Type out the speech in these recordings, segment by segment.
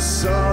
So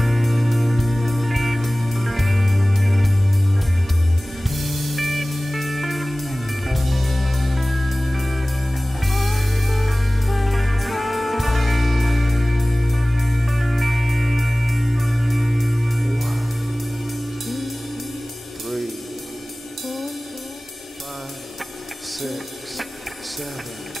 Sabbath.